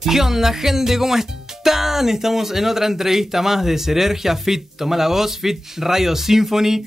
¿Qué onda, gente? ¿Cómo están? Estamos en otra entrevista más de Serergia Fit Toma la Voz, Fit Radio Symphony.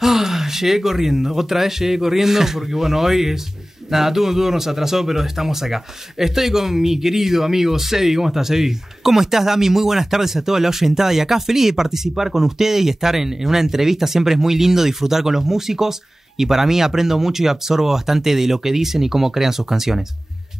Ah, llegué corriendo, otra vez llegué corriendo porque, bueno, hoy es. Nada, todo, todo nos atrasó, pero estamos acá. Estoy con mi querido amigo Sebi. ¿Cómo estás, Sebi? ¿Cómo estás, Dami? Muy buenas tardes a toda la oyentada y acá feliz de participar con ustedes y estar en una entrevista. Siempre es muy lindo disfrutar con los músicos y para mí aprendo mucho y absorbo bastante de lo que dicen y cómo crean sus canciones.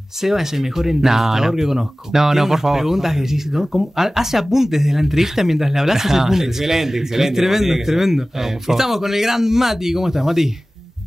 Seba es el mejor entrevistador No, no. que conozco. No, no, por favor. preguntas que decís, ¿no? ¿Cómo? Ha- Hace apuntes de la entrevista mientras le hablas, hace Ah, apuntes. Excelente, excelente. Es tremendo, es tremendo. Eh. Estamos con el gran Mati. ¿Cómo estás, Mati?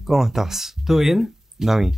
¿Cómo estás, ¿Todo bien? Dami?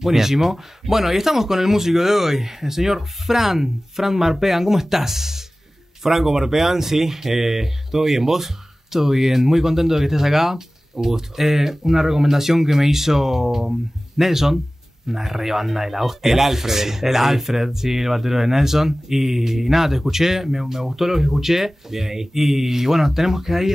Buenísimo. Bueno, y estamos con el músico de hoy, el señor Fran, Fran Marpegan. ¿Cómo estás? Franco Marpeán, sí. eh, ¿Todo bien? ¿Vos? Todo bien, muy contento de que estés acá. Un gusto. Eh, una recomendación que me hizo Nelson, una re banda de la hostia. El Alfred. El Sí. Alfred, sí, el batero de Nelson. Y nada, te escuché, me, me gustó lo que escuché. Bien ahí. Y bueno, tenemos que ahí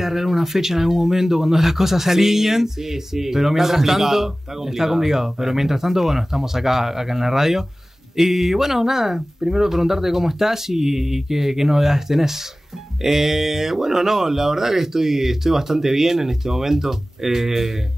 arreglar una fecha en algún momento cuando las cosas se alineen. Sí, sí. Pero Está mientras complicado, tanto, está complicado. Pero mientras tanto, bueno, estamos acá, acá en la radio. Y bueno, nada, primero preguntarte cómo estás y, qué, qué novedades tenés. Eh, bueno, no, la verdad que estoy, estoy bastante bien en este momento. Eh,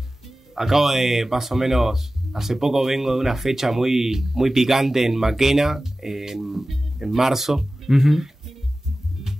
acabo de, más o menos, hace poco vengo de una fecha muy, muy picante en Maquena, en, en marzo.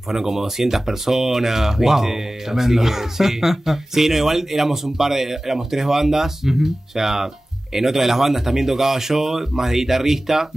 Fueron como 200 personas, Wow, ¿viste? Así tremendo. que sí. Sí, no, igual éramos un par de, éramos tres bandas. O sea, en otra de las bandas también tocaba yo, más de guitarrista.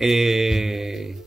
Eh,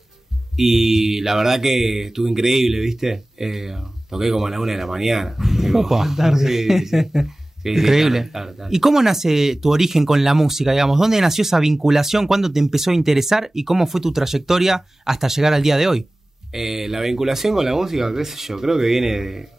y la verdad que estuvo increíble, ¿viste? Eh, toqué como a la una de la mañana. Opa. Sí, sí, sí. Sí, sí, Increíble. claro, claro, claro. ¿Y cómo nace tu origen con la música, digamos? ¿Dónde nació esa vinculación? ¿Cuándo te empezó a interesar? ¿Y cómo fue tu trayectoria hasta llegar al día de hoy? Eh, la vinculación con la música, qué sé yo, creo que viene de,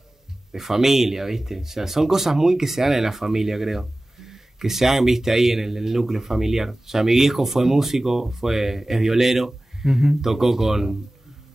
de familia, ¿viste? O sea, son cosas muy que se dan en la familia, creo. Que se dan, ¿viste? Ahí en el, el núcleo familiar. O sea, mi viejo fue músico, fue, es violero. Tocó con,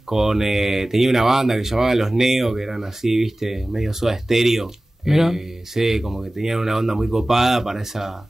con eh, tenía una banda que llamaban Los Neo, que eran así, viste, medio soda estéreo. Eh, sí, como que tenían una onda muy copada para esa.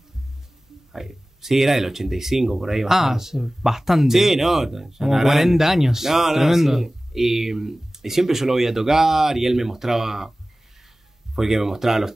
ay, sí, era del 85 por ahí. Ah, bastante. sí, bastante. sí, no. Como está 40 grande. años. No, no, Tremendo. sí. Y, y siempre yo lo veía tocar y él me mostraba. Fue el que me mostraba los-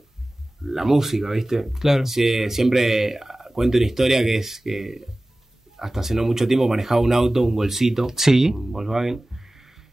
la música, ¿viste? Claro. Sí, siempre cuento una historia que es que hasta hace no mucho tiempo manejaba un auto, un golcito, Sí. un Volkswagen,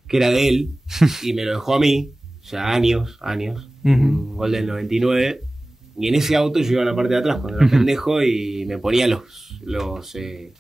que era de él y me lo dejó a mí, ya años, años, Ujú. un gol del 99. Y en ese auto yo iba a la parte de atrás cuando era pendejo y me ponía los los eh,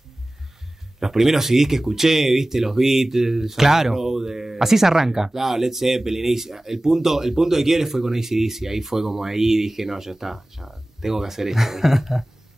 los primeros CDs que escuché, viste, los Beatles, Claro. Así se arranca. Claro, Led Zeppelin. El punto, el punto de quiebre fue con ACDC. Ahí fue como ahí dije, no, ya está, ya tengo que hacer esto.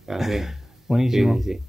Buenísimo. Sí, sí, sí.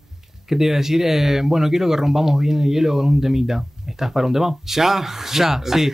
¿Qué te iba a decir? Eh, bueno, quiero que rompamos bien el hielo con un temita. ¿Estás para un tema? Ya, Ya, sí.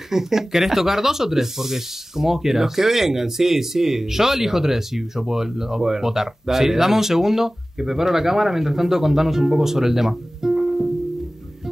¿Querés tocar dos o tres? Porque es como vos quieras. los que vengan, sí, sí. Yo elijo tres y yo puedo lo- Bueno, votar. dale, ¿sí? dale. Dame un segundo que preparo la cámara. Mientras tanto, contanos un poco sobre el tema.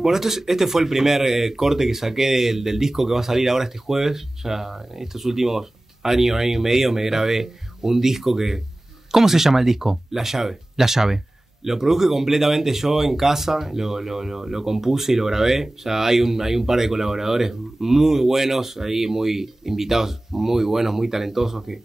Bueno, esto es- este fue el primer eh, corte que saqué del, del disco que va a salir ahora este jueves. O sea, en estos últimos años, año y medio me grabé un disco que. ¿Cómo se llama el disco? La llave. La llave. Lo produje completamente yo en casa, lo, lo, lo, lo compuse y lo grabé. O sea, hay un, hay un par de colaboradores muy buenos, ahí muy invitados, muy buenos, muy talentosos que,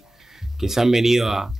que se han venido a,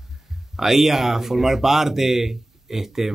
ahí a formar parte. Este,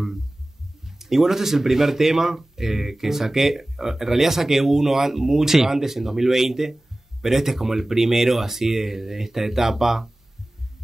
y bueno, este es el primer tema eh, que saqué. En realidad saqué uno an- mucho Sí. antes, en 2020, pero este es como el primero así de, de esta etapa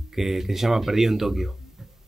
que, que se llama Perdido en Tokio.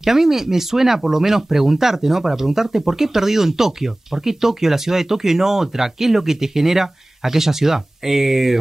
Que a mí me, me suena por lo menos preguntarte, ¿no? Para preguntarte, ¿por qué perdido en Tokio? ¿Por qué Tokio, la ciudad de Tokio y no otra? ¿Qué es lo que te genera aquella ciudad? Eh,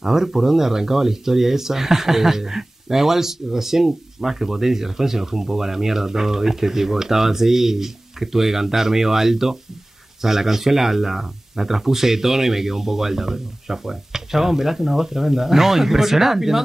a ver por dónde arrancaba la historia esa. Eh, da igual, recién, más que potencia, después se me fue un poco a la mierda todo, ¿viste? Tipo, estaba así, que tuve que cantar medio alto. O sea, la canción la, la, la traspuse de tono y me quedó un poco alta, pero ya fue. Chabón, pelaste una voz tremenda. No, impresionante, ¿no?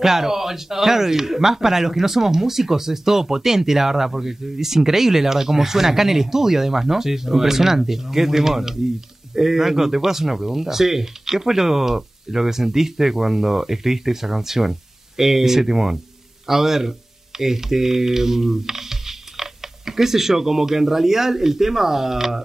Claro, ¡oh, claro, y más para los que no somos músicos es todo potente, la verdad, porque es increíble, la verdad, cómo suena acá en el estudio, además, ¿no? Sí, Impresionante. Qué temor. Y, Franco, ¿te puedo hacer una pregunta? Sí. ¿Qué fue lo, lo que sentiste cuando escribiste esa canción? eh, Ese timón. A ver, este. mm, qué sé yo, como que en realidad el tema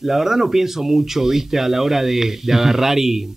la verdad no pienso mucho, viste, a la hora de, de agarrar y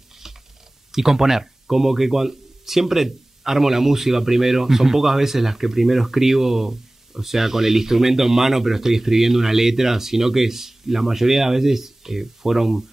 Y componer. como que cuando, siempre armo la música primero. Son pocas veces las que primero escribo, o sea, con el instrumento en mano, pero estoy escribiendo una letra, sino que es- la mayoría de las veces eh, fueron,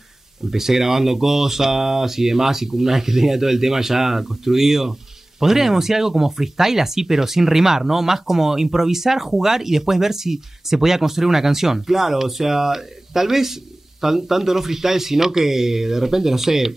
empecé grabando cosas y demás, y una vez que tenía todo el tema ya construido, Podríamos decir algo como freestyle así, pero sin rimar, ¿no? Más como improvisar, jugar y después ver si se podía construir una canción. Claro, o sea, tal vez tan- tanto no freestyle, sino que de repente, no sé,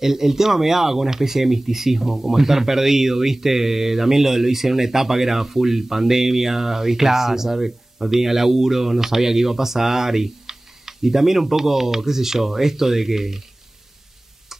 el, el tema me daba con una especie de misticismo, como estar perdido, ¿viste? También lo, lo hice en una etapa que era full pandemia, ¿viste? Claro. No tenía laburo, no sabía qué iba a pasar y, y también un poco, qué sé yo, esto de que,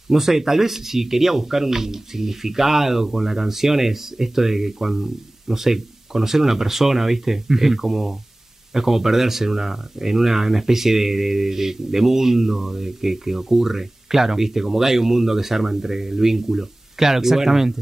no sé, tal vez si quería buscar un significado con la canción es esto de que cuando, no sé, conocer a una persona, ¿viste? Es como es como perderse en una en una, una especie de, de- de- de mundo de, que, que ocurre, Claro, ¿viste? Como que hay un mundo que se arma entre el vínculo. claro, Y bueno, exactamente.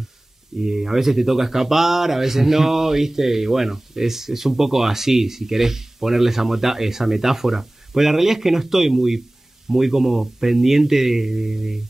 Y a veces te toca escapar, a veces no, ¿viste? Y bueno, es, es un poco así, si querés ponerle esa, esa metáfora. Pues la realidad es que no estoy muy, muy como pendiente de- de- de,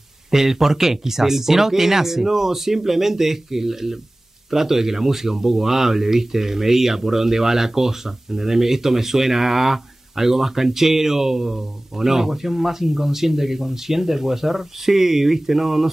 Del por qué, quizás. del Si no, qué, te nace. No, simplemente es que el- el- trato de que la música un poco hable, ¿viste? Me diga por dónde va la cosa. ¿entendés? Esto me suena a algo más canchero o Una no. cuestión más inconsciente que consciente puede ser. Sí, ¿viste? No, no,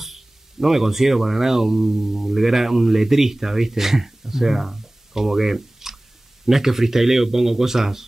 no me considero para nada un, un letrista, ¿viste? O sea, como que no es que freestyleo y pongo cosas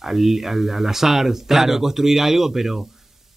al, al, al azar, trato Claro. de construir algo, pero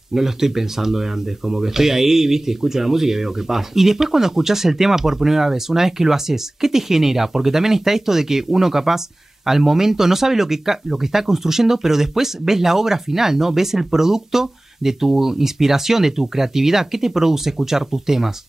no lo estoy pensando de antes. Como que estoy ahí, ¿viste? Escucho la música y veo qué pasa. Y después cuando escuchás el tema por primera vez, una vez que lo haces, ¿qué te genera? Porque también está esto de que uno capaz al momento no sabe lo que, lo que está construyendo, pero después ves la obra final, ¿no? Ves el producto de tu inspiración, de tu creatividad. ¿Qué te produce escuchar tus temas?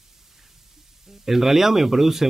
En realidad me produce...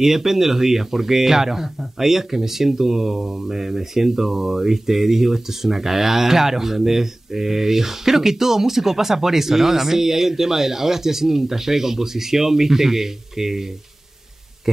Y depende de los días, porque Claro. hay días que me siento, me, me siento, viste, digo, esto es una cagada. Claro. ¿Entendés? Eh, digo, Creo que todo músico pasa por eso, ¿no? Sí, También. sí, hay un tema de la- ahora estoy haciendo un taller de composición, viste, que, que,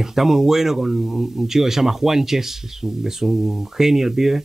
está muy bueno con un, chico que se llama Juanches, es un, genio el pibe.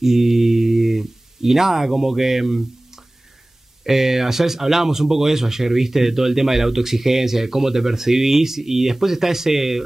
Y, y nada, como que mm, eh, ayer hablábamos un poco de eso ayer, viste, de todo el tema de la autoexigencia, de cómo te percibís, y después está ese eh,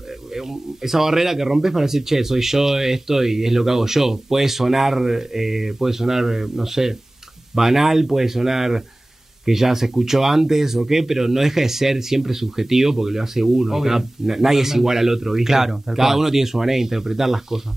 esa barrera que rompes para decir, che, soy yo esto y es lo que hago yo. Puede sonar, eh, puede sonar, no sé, banal, puede sonar que ya se escuchó antes o qué, pero no deja de ser siempre subjetivo porque lo hace uno. Obvio. Cada- na- nadie es igual al otro, ¿viste? Claro, Cada cual. uno tiene su manera de interpretar las cosas.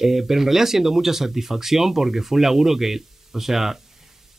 Eh, pero en realidad siento mucha satisfacción porque fue un laburo que, o sea,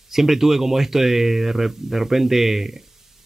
siempre tuve como esto de de, re- de repente,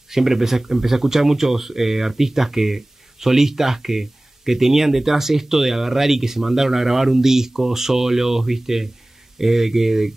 siempre empecé, empecé a escuchar muchos eh, artistas que, solistas que, que tenían detrás esto de agarrar y que se mandaron a grabar un disco solos, viste, Eh, que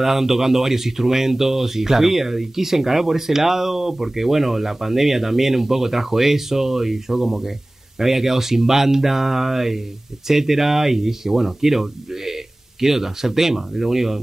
estaban tocando varios instrumentos y Claro. fui a- y quise encarar por ese lado porque bueno, la pandemia también un poco trajo eso y yo como que me había quedado sin banda, eh, etcétera, y dije, bueno, quiero, eh, quiero hacer temas, es lo único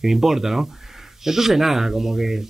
que me importa, ¿no? Entonces nada, como que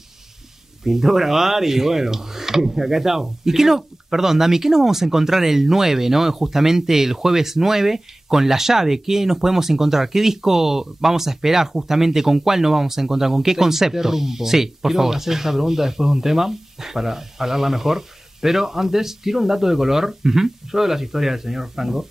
pintó grabar y bueno, acá estamos. ¿Y qué no, perdón, Dami, qué nos vamos a encontrar el 9, ¿no? Justamente el jueves 9 con la llave, ¿qué nos podemos encontrar? ¿Qué disco vamos a esperar justamente? ¿Con cuál nos vamos a encontrar? ¿Con qué Te concepto? interrumpo. Sí, por Quiero favor. hacer esta pregunta después de un tema para hablarla mejor. Pero antes, tiro un dato de color. Ujú. Yo de las historias del señor Franco.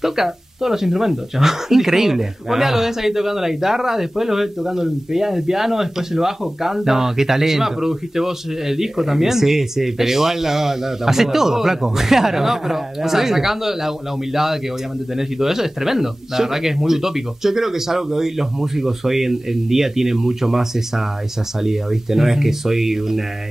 Toca todos los instrumentos, chaval. Increíble. Un día Ah. lo ves ahí tocando la guitarra, después lo ves tocando el piano, el piano después el bajo, canta. No, qué talento. Encima produjiste vos el disco también. Sí, sí, pero Es- igual no, no, tampoco. Hace todo, flaco. Claro. No, pero, o sea, sacando la, la humildad que obviamente tenés y todo eso, es tremendo. La Yo- verdad que es muy utópico. Yo creo que es algo que hoy los músicos hoy en, en día tienen mucho más esa, esa salida, ¿viste? No es que soy una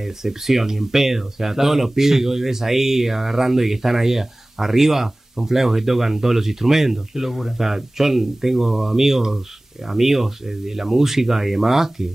excepción ni en pedo. O sea, Claro. todos los pibes que hoy ves ahí agarrando y que están ahí arriba son flacos que tocan todos los instrumentos. Qué locura. O sea, yo tengo amigos, amigos eh, de la música y demás que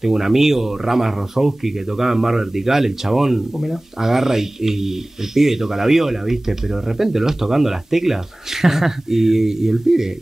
tengo un amigo, Rama Rosowski, que tocaba en bar vertical, el chabón Oh, agarra y, y el pibe toca la viola, ¿viste? Pero de repente lo ves tocando las teclas y, y el pibe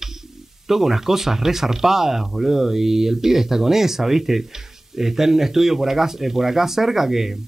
toca unas cosas re zarpadas, boludo, y el pibe está con esa, ¿viste? Está en un estudio por acá, eh, por acá cerca que,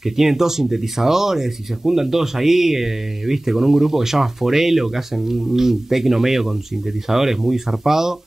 que tienen todos sintetizadores y se juntan todos ahí, eh, ¿viste? Con un grupo que se llama Forelo, que hacen un, un tecno medio con sintetizadores muy zarpado.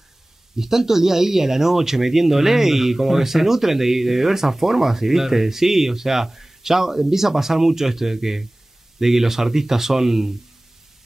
y están todo el día ahí a la noche metiéndole y como que se nutren de, de diversas formas, y viste, Claro. sí, o sea, ya empieza a pasar mucho esto de que, de que los artistas son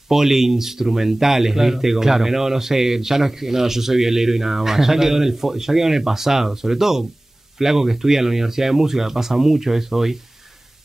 poliinstrumentales, Claro. viste, como Claro. que no, no sé, ya no es que no, yo soy violero y nada más, ya quedó en el fo- ya quedó en el pasado, sobre todo flaco que estudia en la Universidad de Música, pasa mucho eso hoy,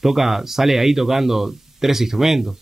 toca, sale ahí tocando tres instrumentos.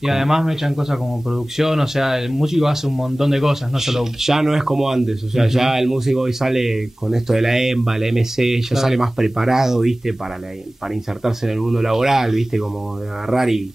Y además me echan cosas como producción, o sea, el músico hace un montón de cosas, no solo. ya no es como antes, o sea, ya el músico hoy sale con esto de la EMBA, la MC, ya Claro. sale más preparado, viste, para, la- para insertarse en el mundo laboral, viste, como de agarrar y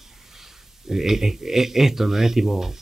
eh, eh, eh, esto, ¿no es? Tipo,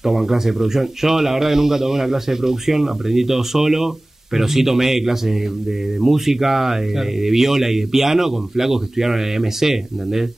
toman clase de producción. Yo la verdad que nunca tomé una clase de producción, aprendí todo solo, pero sí tomé clases de, de- de música, de, Claro. de viola y de piano con flacos que estudiaron en el MC, ¿entendés?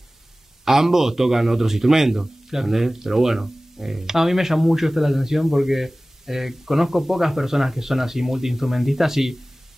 Ambos tocan otros instrumentos, Claro. ¿entendés? Pero bueno. eh, A mí me llama mucho esta la atención porque eh, conozco pocas personas que son así multiinstrumentistas y,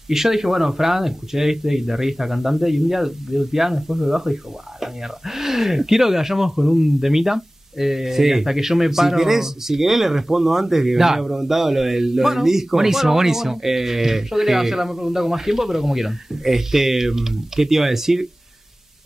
y yo dije, bueno, Fran, escuché este guitarrista, cantante, y un día veo el piano, después lo bajo y dijo, guau, la mierda. Quiero que vayamos con un temita. Eh, Sí. hasta que yo me paro. Si querés, si querés le respondo antes que me había preguntado lo del, lo Bueno, del disco. buenísimo, Bueno, buenísimo. Eh, Yo quería que- hacer la pregunta con más tiempo, pero como quieran. Este, ¿qué te iba a decir?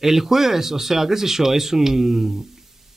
El jueves, o sea, qué sé yo, es un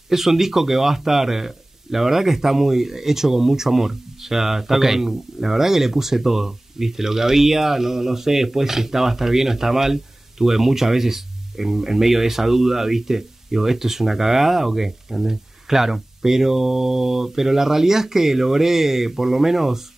es un disco que va a estar, eh, la verdad que está muy hecho con mucho amor. O sea, está con, la verdad que le puse todo, viste, lo que había, no, no sé después si estaba a estar bien o está mal. Tuve muchas veces en, en medio de esa duda, viste, digo, ¿esto es una cagada o qué? ¿Entendés? Claro. Pero, pero la realidad es que logré, por lo menos,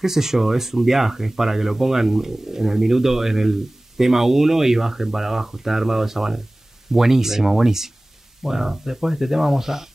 qué sé yo, es un viaje, es para que lo pongan en el minuto, en el tema 1 y bajen para abajo, está armado de esa manera. Buenísimo, buenísimo. Bueno, después de este tema vamos a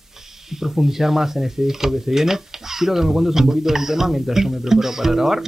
profundizar más en ese disco que se viene. Quiero que me cuentes un poquito del tema mientras yo me preparo para grabar.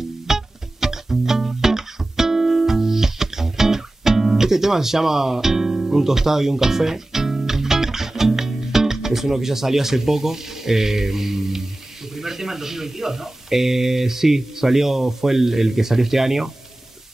Este tema se llama Un tostado y un café. Es uno que ya salió hace poco. Eh, Tu primer tema en 2022, ¿no? Eh, sí, salió, fue el, el que salió este año.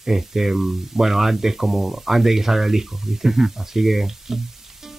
Este, mm, bueno, antes como antes de que salga el disco, ¿viste? Así que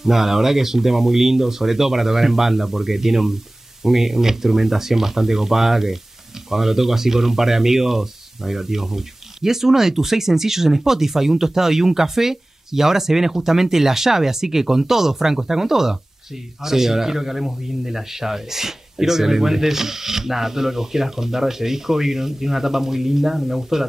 nada, la verdad que es un tema muy lindo, sobre todo para tocar en banda, porque tiene un- una, una instrumentación bastante copada que cuando lo toco así con un par de amigos nos divertimos mucho. Y es uno de tus seis sencillos en Spotify, un tostado y un café. Y ahora se viene justamente la llave, así que con todo, Franco, está con todo. Sí, ahora Sí, sí, ahora- quiero que hablemos bien de las llaves. quiero que me cuentes nada, todo lo que vos quieras contar de ese disco. Vi que tiene una tapa muy linda, me gustó la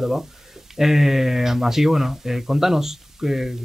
tapa. Eh, así que bueno, eh, contanos eh,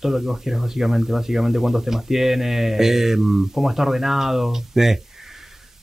todo lo que vos quieras básicamente. Básicamente cuántos temas tiene, Em, cómo está ordenado.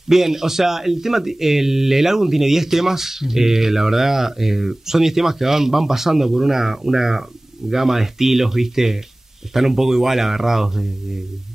Bien, o sea, el tema, el, el álbum tiene 10 temas. la verdad, son 10 temas que van, van pasando por una, una gama de estilos, ¿viste? Están un poco igual agarrados. de- de-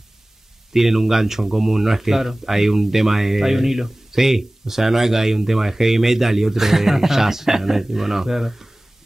tienen un gancho en común, no es que Claro. hay un tema de. Hay un hilo. Sí, o sea, no es que hay un tema de heavy metal y otro de jazz. no. Claro.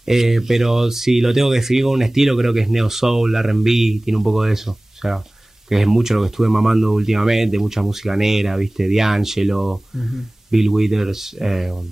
Eh, pero si lo tengo que definir con un estilo, creo que es neo soul, R&B, tiene un poco de eso. O sea, que es mucho lo que estuve mamando últimamente, mucha música negra, viste, D'Angelo, Ujú. Bill Withers, eh, no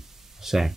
sé,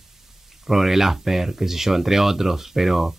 Robert Glasper, qué sé yo, entre otros, pero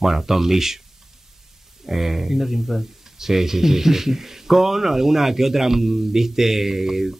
bueno, Tom Bish. Eh. Sí, sí, sí, sí. Con alguna que otra, mm, viste,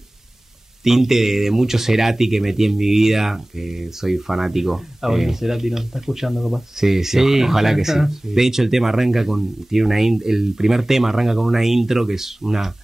tinte de, de mucho Cerati que metí en mi vida, que soy fanático. Ah, bueno, Eh, Cerati nos está escuchando capaz. Sí, sí, Sí. ojalá que sí. Sí. De hecho, el tema arranca con, tiene una, in- el primer tema arranca con una intro que es una,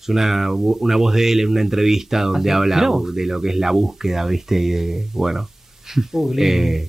es una, una voz de él en una entrevista donde Ah, sí, habla de lo que es la búsqueda, viste, y de, bueno, Uh, eh,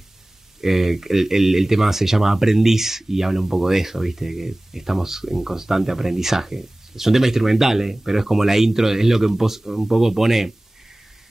eh, el, el- el tema se llama Aprendiz y habla un poco de eso, viste, que estamos en constante aprendizaje. Es un tema instrumental, eh, pero es como la intro, es lo que un, poco pone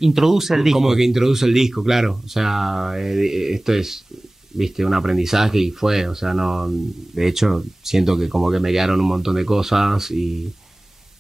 Introduce el disco. como que introduce el disco, claro. O sea, eh, esto es, viste, un aprendizaje y fue, o sea, no. De hecho, siento que como que me quedaron un montón de cosas y.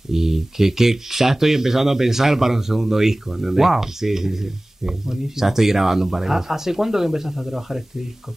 Y que, que ya estoy empezando a pensar para un segundo disco. ¿entendés? Wow. Sí, sí, sí. Sí. Buenísimo. Ya estoy grabando un par de ¿Ha- cosas. ¿Hace cuánto que empezaste a trabajar este disco?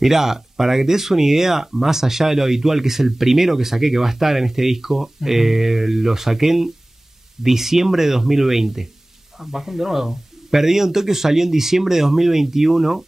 Mirá, para que te des una idea, más allá de lo habitual, que es el primero que saqué que va a estar en este disco, eh, lo saqué en diciembre de 2020. Ah, Bastante nuevo. Perdido en Tokio salió en diciembre de 2021 Ujú.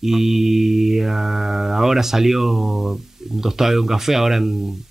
y ah, ahora salió un tostado de un café, ahora en...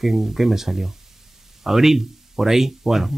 ¿Qué, qué me salió? ¿Abril? Por ahí. Bueno,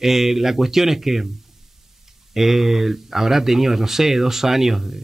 eh, la cuestión es que eh, habrá tenido, no sé, dos años de,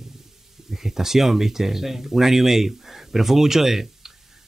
de gestación, ¿viste? Sí. Un año y medio. Pero fue mucho de,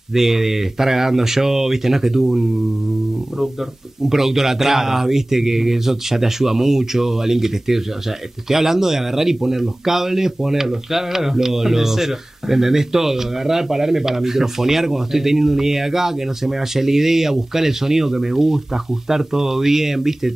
de, de estar grabando yo, ¿viste? No es que tuve un, Productor. un productor atrás, Claro. ¿viste? Que, que eso ya te ayuda mucho, alguien que te esté. O sea, te estoy hablando de agarrar y poner los cables, poner los. Claro, claro. los- cero. ¿Entendés todo? Agarrar, pararme para microfonear cuando estoy teniendo una idea acá, que no se me vaya la idea, buscar el sonido que me gusta, ajustar todo bien, ¿viste?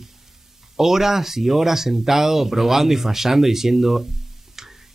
Horas y horas sentado, probando y fallando, diciendo,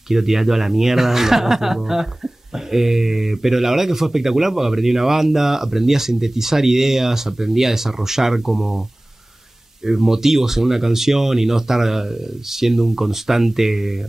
quiero tirar toda la mierda. eh, pero la verdad que fue espectacular porque aprendí una banda, aprendí a sintetizar ideas, aprendí a desarrollar como eh, motivos en una canción y no estar eh, siendo un constante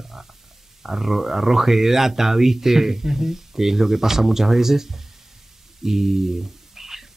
arro- arroje de data, ¿viste? que es lo que pasa muchas veces. Y,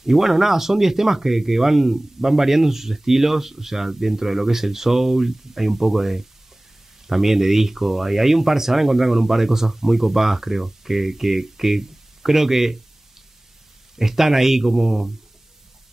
y bueno, nada, son 10 temas que, que van, van variando en sus estilos, o sea, dentro de lo que es el soul, hay un poco de también de disco, hay, hay un par, se van a encontrar con un par de cosas muy copadas, creo, que, que, que creo que están ahí como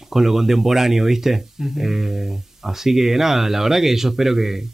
con lo contemporáneo, ¿viste? Eh, así que nada, la verdad que yo espero que,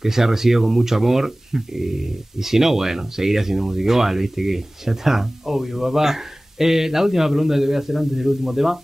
que sea recibido con mucho amor. y, y si no, bueno, seguiré haciendo música igual, ¿viste? Que ya está. Obvio, papá. Eh, la última pregunta que te voy a hacer antes del último tema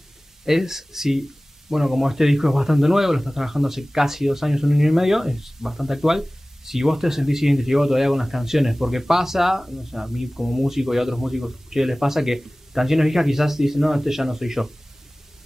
es si, bueno, como este disco es bastante nuevo, lo estás trabajando hace casi dos años, un año y medio, es bastante actual, si vos te sentís identificado todavía con las canciones, porque pasa, o sea, a mí como músico y a otros músicos che, les pasa que canciones viejas quizás dicen, no, este ya no soy yo.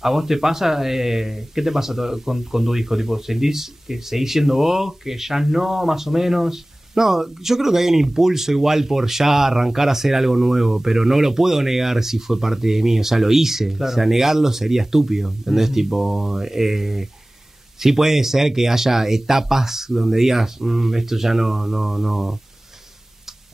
¿A vos te pasa, eh, qué te pasa con, con tu disco? Tipo, ¿Sentís que seguís siendo vos, que ya no, más o menos? No, yo creo que hay un impulso igual por ya arrancar a hacer algo nuevo, pero no lo puedo negar si fue parte de mí, o sea, lo hice. Claro. O sea, negarlo sería estúpido, ¿entendés? Ujú. Tipo, eh, sí puede ser que haya etapas donde digas, "Mm, esto ya no, no, no.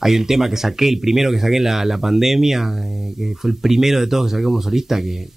Hay un tema que saqué, el primero que saqué en la, la pandemia, eh, que fue el primero de todos que saqué como solista, que,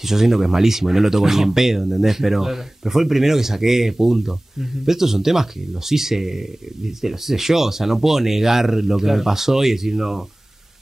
que yo siento que es malísimo y no lo toco ni en pedo, ¿entendés? Pero, Claro. pero fue el primero que saqué, punto. Pero estos son temas que los hice, los hice yo, o sea, no puedo negar lo que Claro. me pasó y decir, no,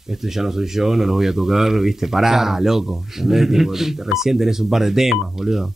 este ya no soy yo, no lo voy a tocar, viste, pará, Claro. loco. ¿entendés? Tipo, te- recién tenés un par de temas, boludo.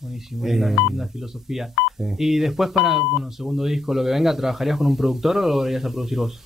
Buenísimo, Eh, filosofía. Y después para, bueno, segundo disco, lo que venga, ¿trabajarías con un productor o lo irías a producir vos?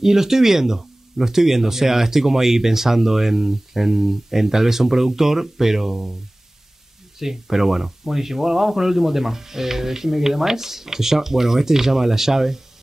Y lo estoy viendo, lo estoy viendo, o sea, estoy como ahí pensando en, en, en tal vez un productor, pero, Sí, pero bueno. buenísimo. Bueno, vamos con el último tema. Eh, decime qué tema es. Se llama- bueno, este se llama La Llave.